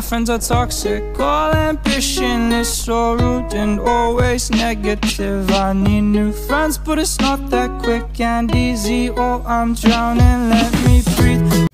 friends are toxic All ambition is so rude and always negative I need new friends but it's not that quick and easy Oh, I'm drowning, let me breathe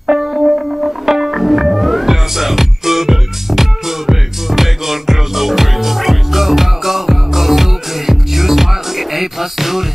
Down south, hood baby, hood baby, make all the girls go crazy, go crazy. Go, go, go, go stupid. You smart like an A plus student.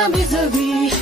The misery.